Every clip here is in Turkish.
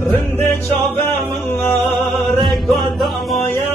Rinde çave min la rekwa damoye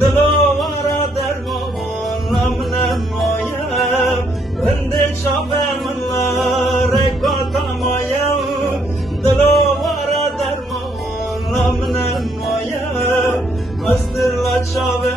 Dilo vara dermo nam ne moye Rinde çave min la rekwa damoye Dilo vara dermo nam ne moye Mastir la çave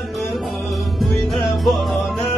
Kuyne barane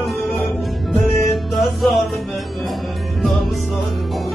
Dili de zalime Nam sarbu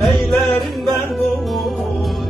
Neylerim ben bu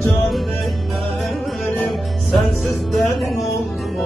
can neylerim Sensiz delin oldum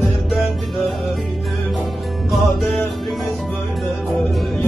nereden bileydim Kaderimiz böyle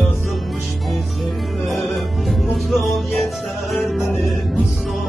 yazılmış bizim Mutlu ol yeter beni son